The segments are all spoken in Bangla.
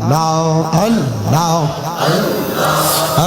আল্লাহ আল্লাহ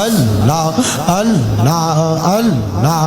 আল্লাহ আল্লাহ আল্লাহ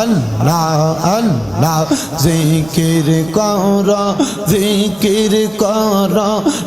আল্লাহ আল্লাহ জিকির কর জিকির কর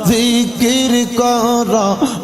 জিকির কর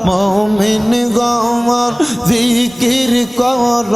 মমিন গমর জিকির কর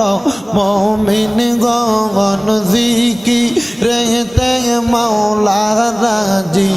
মমিন গমন জিকি রেতে মাওলা রাজি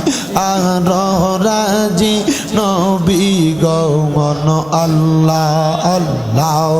আর রাজি নবী গমন আল্লাহ আল্লাহ।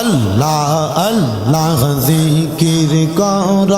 আল্লাহ আল্লাহ, জিকির কর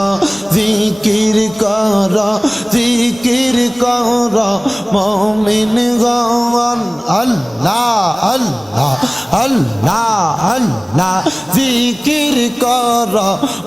জিকির কর জিকির কর, মমিন গন আল্লাহ আল্লাহ আল্লাহ আল্লাহ, জিকির কর,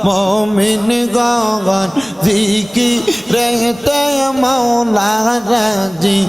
মমিন গগন জিকির রেতে মৌলা রাজি,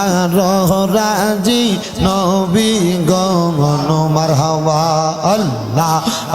আর রাজি, নবী গগন মারহাবা, আল্লাহ।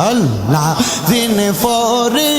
আল্লাহ দিন পরে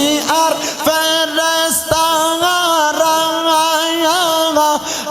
আর ফেরেস্তা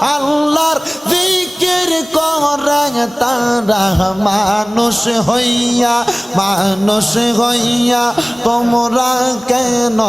আল্লাহর জিকির করে তারা মানুষ হইয়া মানুষ হইয়া, তোমরা কেন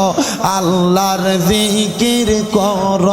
আল্লাহর জিকির কর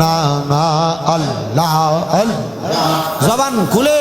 না? আল্লাহ আল্লাহ। জবান খুলে।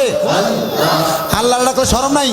আল্লাহ ডাকলে শরম নাই?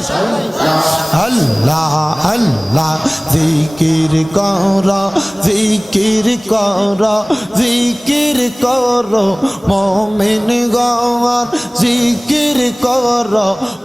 আল্লাহ আল্লাহ। জিকির কর জিকির কর জিকির কর। মমিন গন জিকির কর।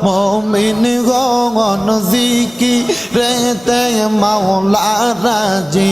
মমিন গন জিকি রেতে মাওলা রাজি,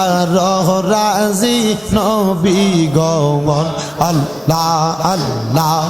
আর রাজি নবী গন আল্লাহ আল্লাহ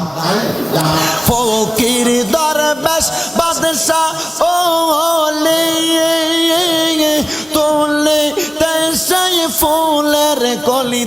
ফকির দরবেশ, বাদশাহ ও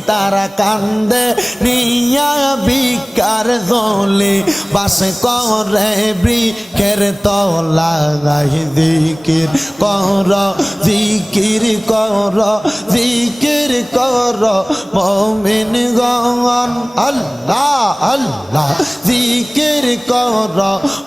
তারা কান্দে নিয়া বিকার দোলে বাস করে বৃক্ষের তলা গাই দিকির কর, জিকির কর জিকির কর। মমিন গন আল্লাহ আল্লাহ, জিকির কর।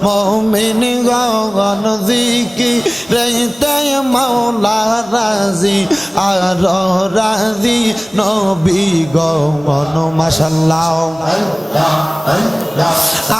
মমিন গন জিকির রেতে মাওলা রাজি, আর রাজি নবী গন মাশাল্লাহ।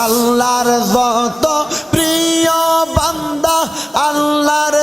আল্লাহর যত প্রিয় বান্দা আল্লাহর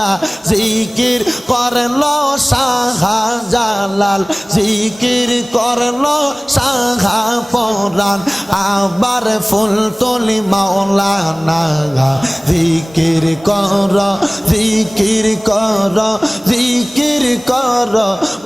তারা জিকির করল সাহা জালাল জিকির করল সাহা পরাণ আবার ফুল তুলি মাওলানা জিকির কর জিকির কর জিকির কর।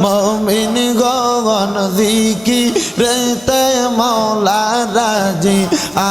মমিন গগন জিকির রেতে মৌলা রাজি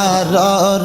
আর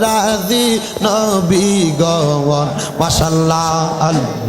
রাজি নবী গগন। মাশাল্লাহ, আল্লাহ।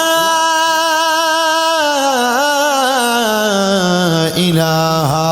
ইলাহা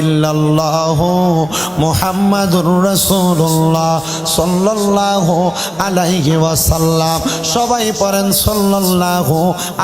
ইল্লাল্লাহ মুহাম্মাদুর রাসূলুল্লাহ সাল্লাল্লাহু আলাইহি ওয়াসাল্লাম। সবাই পড়েন সাল্লাল্লাহু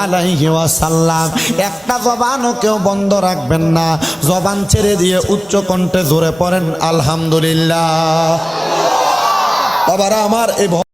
আলাইহি ওয়াসাল্লাম। একটা জবানও কেউ বন্ধ রাখবেন না। জবান ছেড়ে দিয়ে উচ্চ কণ্ঠে জোরে পড়েন, আলহামদুলিল্লাহ। বাবারা আমার এই